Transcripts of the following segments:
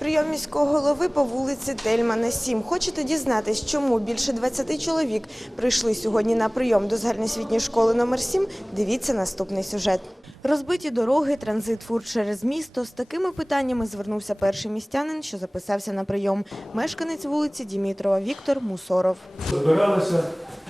Прийом міського голови по вулиці Тельмана 7. Хочете дізнатись, чому більше 20 чоловік прийшли сьогодні на прийом до загальноосвітньої школи номер 7? Дивіться наступний сюжет. Розбиті дороги, транзит фур через місто. З такими питаннями звернувся перший містянин, що записався на прийом. Мешканець вулиці Дімітрова Віктор Мусоров. Збиралися,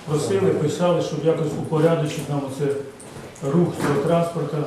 просили, писали, щоб якось упорядочити нам оце рух цього транспорту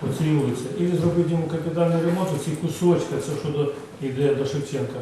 по цій вулиці. І зробити йому капітальний ремонт, ці кусочки, це що до, йде до Шевченка.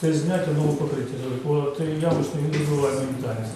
Це зняття нове покриття бо ти ямочний він розбиває моментально.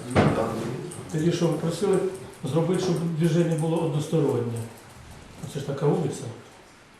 Тоді що просили зробити, щоб движення було одностороннє. Це ж така вулиця.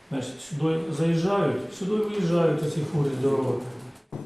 Значить, сюди заїжджають, сюди виїжджають ці фури з дороги.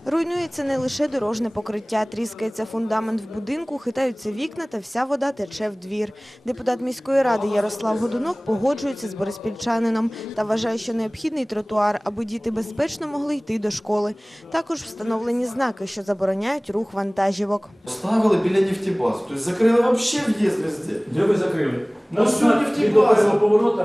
Руйнується не лише дорожне покриття, тріскається фундамент в будинку, хитаються вікна та вся вода тече в двір. Депутат міської ради Ярослав Годунок погоджується з бориспільчанином та вважає, що необхідний тротуар, аби діти безпечно могли йти до школи. Також встановлені знаки, що забороняють рух вантажівок. Ставили біля нефтебазу. Тобто закрили вообще в'їзд везде. Де ви закрили? Ну, На сьогодні в від тій до базі. першого поворота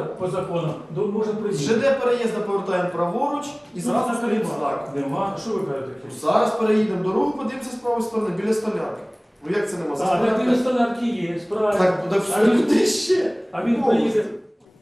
по закону до можна З прийти. ЖД переїзду повертаємо праворуч і зразу Ну, стоїть нема. знак. Нема. Що ви кажете? Зараз переїдемо дорогу, подивимося з правої сторони, біля столярки. Ну як це нема? А, так біля столярки є, справді. Так, так А він- куди ще? А він Повністю. приїде.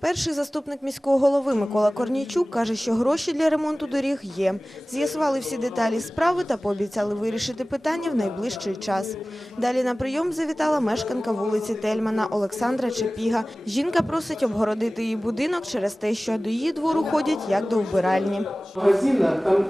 Перший заступник міського голови Микола Корнійчук каже, що гроші для ремонту доріг є. З'ясували всі деталі справи та пообіцяли вирішити питання в найближчий час. Далі на прийом завітала мешканка вулиці Тельмана Олександра Чепіга. Жінка просить обгородити її будинок через те, що до її двору ходять як до вбиральні. магазина, там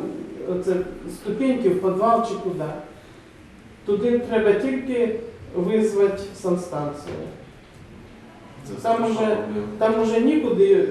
оце ступеньки в підвал чи куди. Туди треба тільки визвати санстанцію. Там уже- Там уже нікуди е,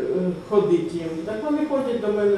ходити їм. Так вони ходять до мене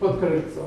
під крильцо.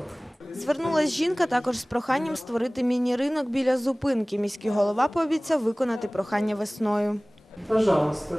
Звернулась жінка також з проханням створити міні-ринок біля зупинки. Міський голова пообіцяв виконати прохання весною. Пожалуйста.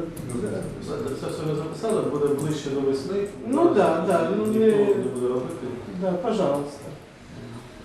Це все ви записали, буде ближче до весни. Ну да, да, ну не- Ніхто не буде робити. Да, пожалуйста.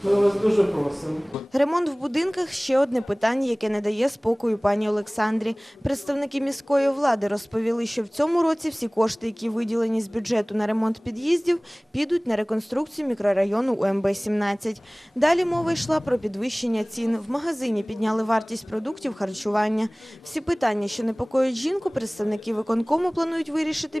Ми вас дуже просимо. Ремонт в будинках ще одне питання, яке не дає спокою пані Олександрі. Представники міської влади розповіли, що в цьому році всі кошти, які виділені з бюджету на ремонт під'їздів, підуть на реконструкцію мікрорайону УМБ-17. Далі мова йшла про підвищення цін. В магазині підняли вартість продуктів харчування. Всі питання, що непокоїть жінку, представники виконкому планують вирішити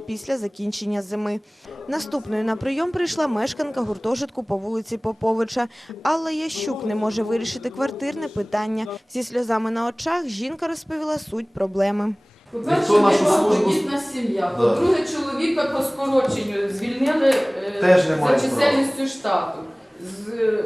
після закінчення зими. Наступною на прийом прийшла мешканка гуртожитку по вулиці Поповича. Алла Ящук не може вирішити квартирне питання. Зі сльозами на очах жінка розповіла суть проблеми. По-перше, нашу службу- багатодітна сім'я. Да. По-друге, чоловіка по скороченню звільнили е, Теж немає за чисельністю штату з, е,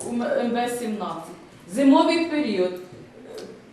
з МВ-17. Зимовий період.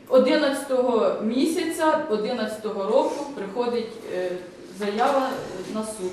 11 місяця 11 року приходить е, заява на суд.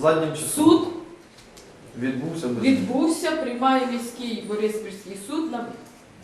Заднім часом Суд відбувся відбувся, приймає міський Бориспільський суд на,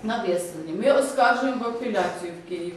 на виселення. Ми оскаржуємо в апеляцію в Київ.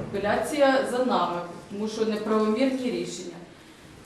Апеляція за нами, тому що неправомірні рішення.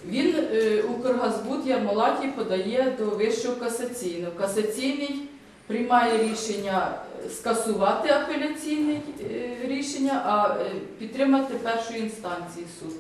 Він е, Укргазбуд Ярмолаті подає до Вищого касаційного. Касаційний приймає рішення е, скасувати апеляційне е, рішення, а е, підтримати першої інстанції суд.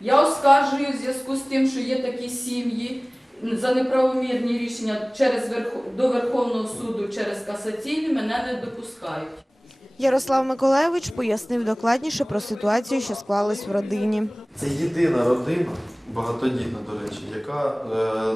Я оскаржую в зв'язку з тим, що є такі сім'ї, за неправомірні рішення через Верхо- до Верховного суду через касаційні мене не допускають. Ярослав Миколаєвич пояснив докладніше про ситуацію, що склалась в родині. Це єдина родина, багатодітна, до речі, яка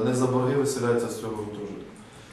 е, не за борги виселяється з цього гуртожитку.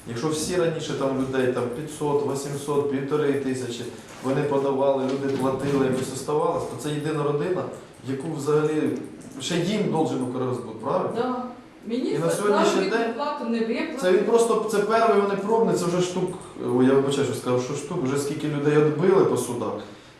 Якщо всі раніше там людей там 500, 800, півтори тисячі, вони подавали, люди платили, якось оставалось, то це єдина родина, яку взагалі ще їм должен Укргазбуд, правильно? Мені І на сьогоднішній день плату не Це він просто це перший вони пробний, це вже штук. Ой, я вибачаю, що сказав, що штук, вже скільки людей відбили по судах.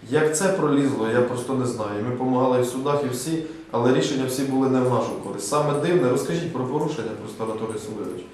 Як це пролізло, я просто не знаю. Ми допомагали і в судах, і всі, але рішення всі були не в нашу користь. Саме дивне, розкажіть про порушення просто Анатолій Сулевич,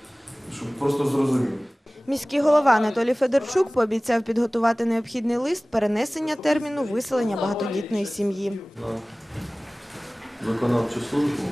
щоб просто зрозумів. Міський голова Анатолій Федорчук пообіцяв підготувати необхідний лист перенесення терміну виселення багатодітної сім'ї. На виконавчу службу.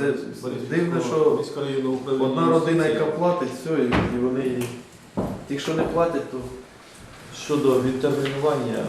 Це дивно, що одна родина, яка платить, все, і вони її. Якщо не платять, то щодо відтермінування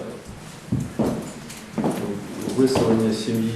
виселення сім'ї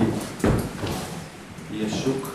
Ящук,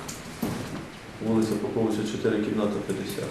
вулиця Поповича 4, кімната 50.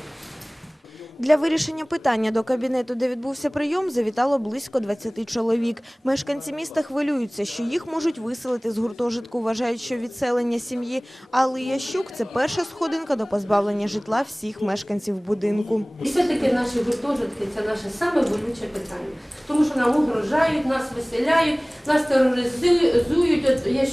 Для вирішення питання до кабінету, де відбувся прийом, завітало близько 20 чоловік. Мешканці міста хвилюються, що їх можуть виселити з гуртожитку. Вважають, що відселення сім'ї Алли Ящук – це перша сходинка до позбавлення житла всіх мешканців будинку. І все-таки наші гуртожитки це наше саме болюче питання. Тому що нам угрожають, нас виселяють, нас тероризують. От я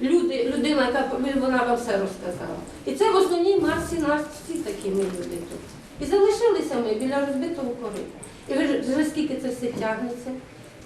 люди, людина, яка вона вам все розказала. І це в основній масі нас всі такі ми люди тут. І залишилися ми біля розбитого корита. І ви ж вже скільки це все тягнеться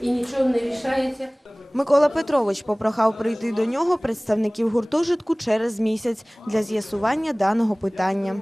і нічого не рішається. Микола Петрович попрохав прийти до нього представників гуртожитку через місяць для з'ясування даного питання.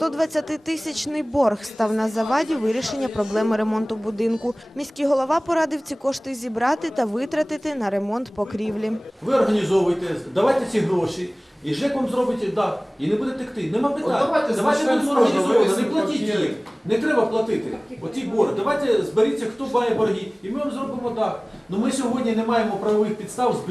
120-тисячний борг став на заваді вирішення проблеми ремонту будинку. Міський голова порадив ці кошти зібрати та витратити на ремонт покрівлі. Ви організовуєте, давайте ці гроші, і ЖЕК вам зробить дах, і не буде текти. Нема питань. давайте з давайте будемо організовувати, не платіть папір. їх. Не треба платити. Оці борги. Давайте зберіться, хто має борги, і ми вам зробимо дах. Ну ми сьогодні не маємо правових підстав з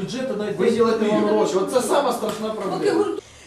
бюджету навіть Виділити вам копійок. гроші. Оце сама страшна проблема.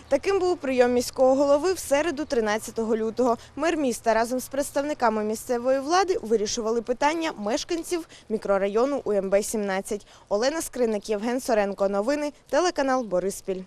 Таким був прийом міського голови в середу 13 лютого. Мер міста разом з представниками місцевої влади вирішували питання мешканців мікрорайону УМБ-17. Олена Скриник, Євген Соренко. Новини, телеканал Бориспіль.